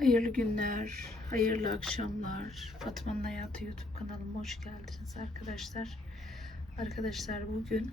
Hayırlı günler, hayırlı akşamlar. Fatma'nın Hayatı YouTube kanalıma hoş geldiniz arkadaşlar. Arkadaşlar bugün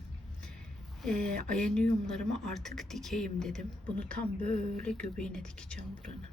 e, ayeniyumlarımı artık dikeyim dedim. Bunu tam böyle göbeğine dikeceğim buranın.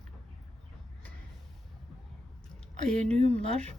Ayeniyumlar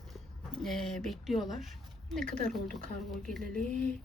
e, bekliyorlar. Ne kadar oldu kargo geleli?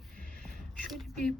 Şöyle bir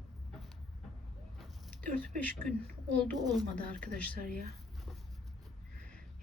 4-5 gün oldu olmadı arkadaşlar ya.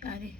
Yani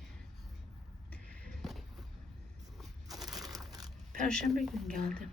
Perşembe gün geldi.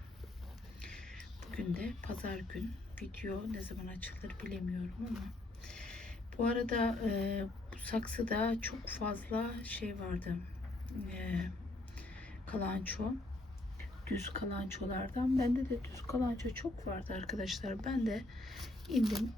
Bugün de pazar gün. Video ne zaman açılır bilemiyorum ama. Bu arada e, bu saksıda çok fazla şey vardı. E, kalanço. Düz kalançolardan. Bende de düz kalanço çok vardı arkadaşlar. Ben de indim.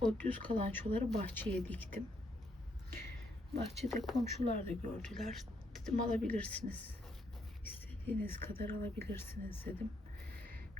O düz kalançoları bahçeye diktim. Bahçede komşular da gördüler. Dedim alabilirsiniz. İstediğiniz kadar alabilirsiniz dedim.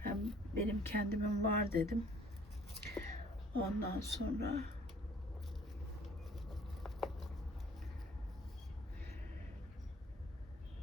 Hem benim kendimin var dedim. Ondan sonra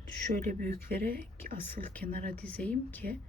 şöyle büyüklere asıl kenara dizeyim ki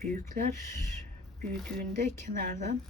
büyükler büyüdüğünde kenardan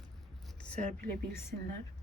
serpilebilsinler.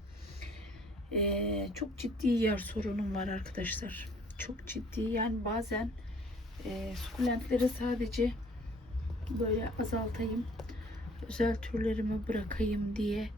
Ee, çok ciddi yer sorunum var arkadaşlar. Çok ciddi yani bazen e, sukulentleri sadece böyle azaltayım özel türlerimi bırakayım diye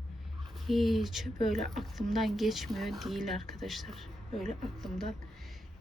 hiç böyle aklımdan geçmiyor değil arkadaşlar. Böyle aklımdan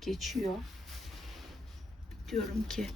geçiyor. Diyorum ki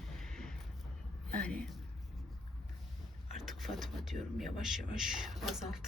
yani artık Fatma diyorum yavaş yavaş azalt.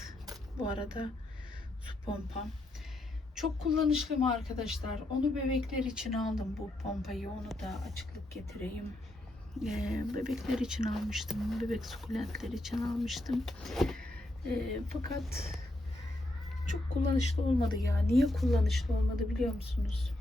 Bu arada su pompam çok kullanışlı mı arkadaşlar? Onu bebekler için aldım bu pompayı. Onu da açıklık getireyim. Ee, bebekler için almıştım. Bebek sukulentler için almıştım. Ee, fakat çok kullanışlı olmadı ya. Niye kullanışlı olmadı biliyor musunuz?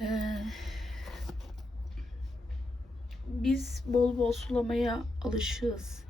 Ee, biz bol bol sulamaya alışığız.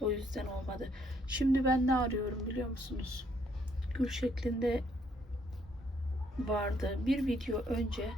O yüzden olmadı. Şimdi ben ne arıyorum biliyor musunuz? Gül şeklinde vardı. Bir video önce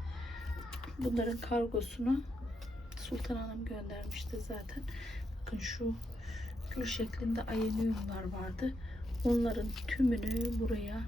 bunların kargosunu Sultan Hanım göndermişti zaten. Bakın şu gül şeklinde ayeniyumlar vardı. Onların tümünü buraya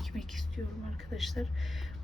ekmek istiyorum arkadaşlar.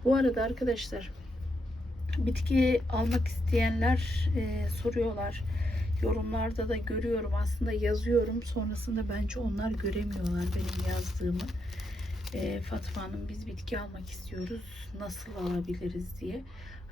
Bu arada arkadaşlar bitki almak isteyenler e, soruyorlar. Yorumlarda da görüyorum. Aslında yazıyorum. Sonrasında bence onlar göremiyorlar benim yazdığımı. E, Fatma Hanım biz bitki almak istiyoruz. Nasıl alabiliriz diye.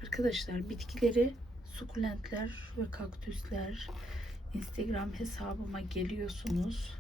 Arkadaşlar bitkileri sukulentler ve kaktüsler Instagram hesabıma geliyorsunuz.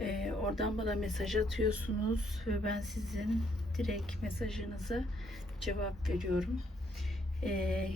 E, oradan bana mesaj atıyorsunuz ve ben sizin direkt mesajınıza cevap veriyorum. E,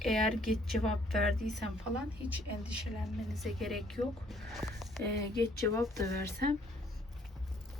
eğer geç cevap verdiysem falan hiç endişelenmenize gerek yok. E, geç cevap da versem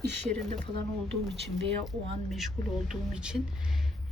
iş yerinde falan olduğum için veya o an meşgul olduğum için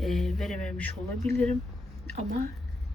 e, verememiş olabilirim. Ama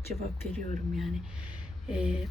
cevap veriyorum yani. E,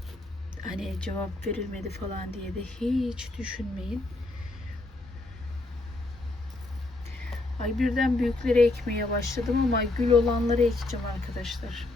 hani cevap verilmedi falan diye de hiç düşünmeyin. Ay birden büyükleri ekmeye başladım ama gül olanları ekeceğim arkadaşlar.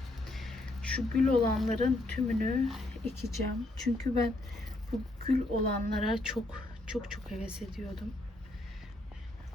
Şu gül olanların tümünü ekeceğim. Çünkü ben bu gül olanlara çok çok çok heves ediyordum.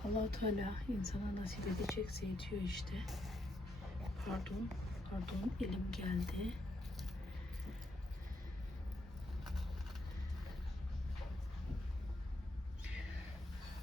Allah Teala insana nasip edecekse ediyor işte. Pardon, pardon elim geldi.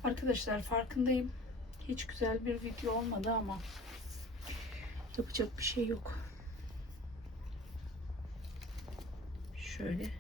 Arkadaşlar farkındayım. Hiç güzel bir video olmadı ama yapacak bir şey yok. Şöyle.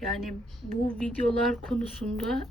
Yani bu videolar konusunda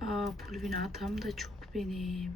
aa, pulvinatam da çok benim.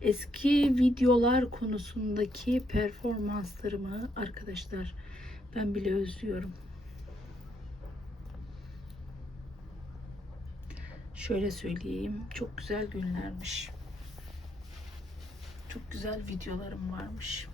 Eski videolar konusundaki performanslarımı arkadaşlar ben bile özlüyorum. Şöyle söyleyeyim. Çok güzel günlermiş. Çok güzel videolarım varmış.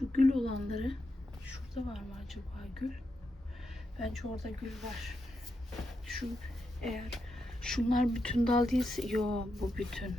Şu gül olanları şurada var mı acaba gül? Bence orada gül var. Şu eğer şunlar bütün dal değilse yo bu bütün.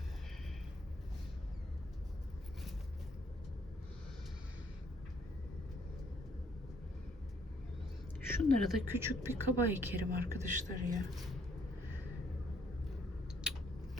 Şunlara da küçük bir kaba ekerim arkadaşlar ya.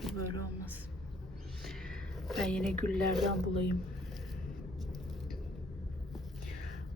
Bu böyle olmaz. Ben yine güllerden bulayım.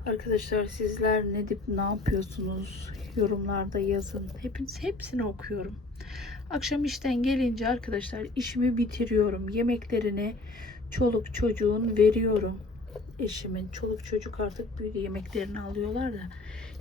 Arkadaşlar sizler ne dip ne yapıyorsunuz? Yorumlarda yazın. Hepiniz hepsini okuyorum. Akşam işten gelince arkadaşlar işimi bitiriyorum. Yemeklerini çoluk çocuğun veriyorum. Eşimin çoluk çocuk artık büyüdü yemeklerini alıyorlar da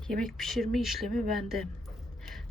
yemek pişirme işlemi bende.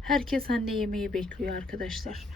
Herkes anne yemeği bekliyor arkadaşlar.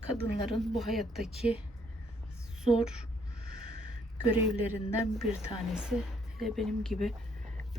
Kadınların bu hayattaki zor görevlerinden bir tanesi. Hele benim gibi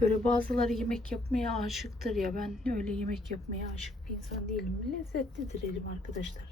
böyle bazıları yemek yapmaya aşıktır ya ben öyle yemek yapmaya aşık bir insan değilim. Lezzetlidir elim arkadaşlar.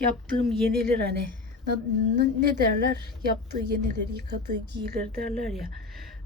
Yaptığım yenilir hani Ne- derler? Yaptığı yenilir, yıkadığı giyilir derler ya.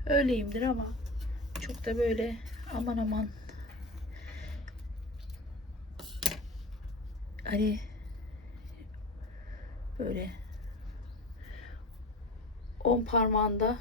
Öyleyimdir ama çok da böyle aman aman hani böyle on parmağında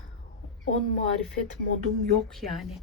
on marifet modum yok yani.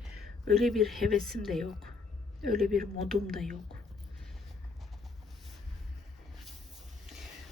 Öyle bir hevesim de yok. Öyle bir modum da yok.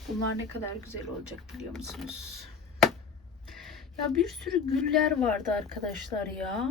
Bunlar ne kadar güzel olacak biliyor musunuz? Ya bir sürü güller vardı arkadaşlar ya.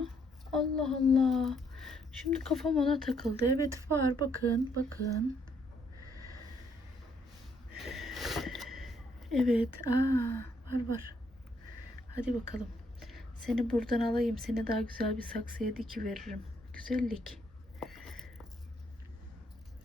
Allah Allah. Şimdi kafam ona takıldı. Evet var bakın bakın. Evet. Aa, var var. Hadi bakalım. Seni buradan alayım. Seni daha güzel bir saksıya diki veririm. Güzellik.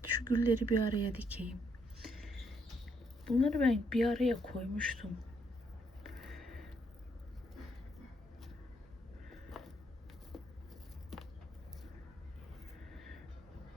Şu gülleri bir araya dikeyim. Bunları ben bir araya koymuştum.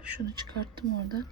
Şunu çıkarttım oradan.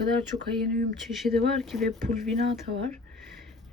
Kadar çok ayenyum çeşidi var ki ve pulvinata var.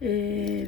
Ee,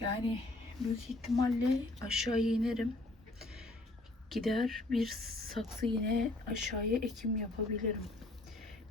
yani büyük ihtimalle aşağıya inerim. Gider bir saksı yine aşağıya ekim yapabilirim.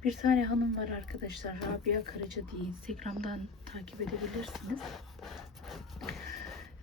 Bir tane hanım var arkadaşlar. Rabia Karaca diye Instagram'dan takip edebilirsiniz.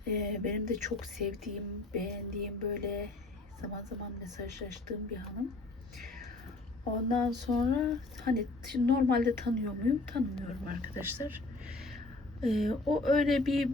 Ee, benim de çok sevdiğim, beğendiğim böyle zaman zaman mesajlaştığım bir hanım. Ondan sonra hani normalde tanıyor muyum? Tanımıyorum arkadaşlar. Ee, o öyle bir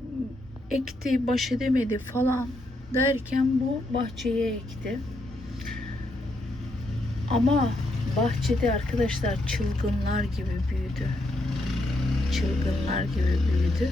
ekti, baş edemedi falan derken bu bahçeye ekti. Ama bahçede arkadaşlar çılgınlar gibi büyüdü. Çılgınlar gibi büyüdü.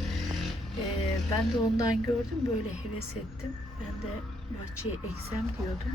Ee, ben de ondan gördüm böyle heves ettim. Ben de bahçeye eksem diyordum.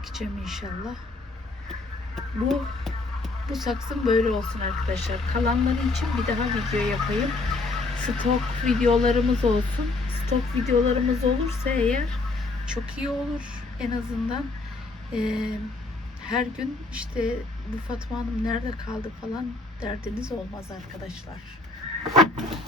Ekeceğim inşallah. Bu bu saksım böyle olsun arkadaşlar. Kalanları için bir daha video yapayım. Stok videolarımız olsun. Stok videolarımız olursa eğer çok iyi olur. En azından eee, her gün işte bu Fatma Hanım nerede kaldı falan derdiniz olmaz arkadaşlar.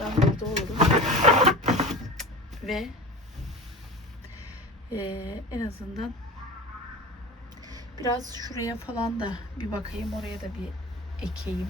Ben burada olurum. Ve eee, en azından Biraz şuraya falan da bir bakayım. Oraya da bir ekeyim.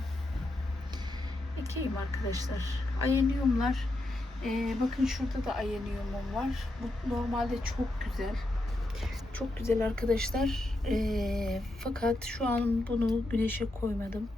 Ekeyim arkadaşlar. Ayenyumlar. Ee, bakın şurada da ayenyumum var. Bu normalde çok güzel. Çok güzel arkadaşlar. Ee, fakat şu an bunu güneşe koymadım.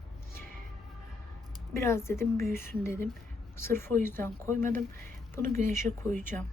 Biraz dedim büyüsün dedim. Sırf o yüzden koymadım. Bunu güneşe koyacağım.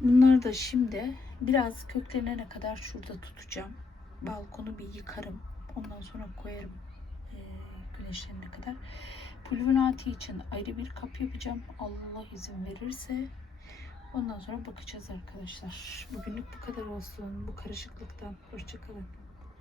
Bunlar da şimdi biraz köklenene kadar şurada tutacağım. Balkonu bir yıkarım. Ondan sonra koyarım e, güneşlenene kadar. Pulvinati için ayrı bir kap yapacağım. Allah izin verirse. Ondan sonra bakacağız arkadaşlar. Bugünlük bu kadar olsun. Bu karışıklıktan. Hoşçakalın.